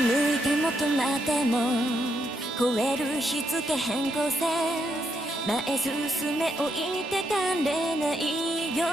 向いても止まっても超える日付変更線前進め置いてかれないよ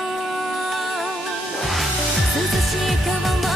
涼しい川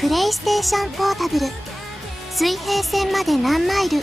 プレイステーションポータブル水平線まで何マイル。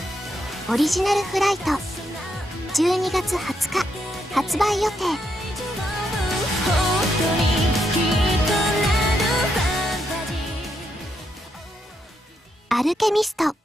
オリジナルフライト。12月20日。発売予定。アルケミスト。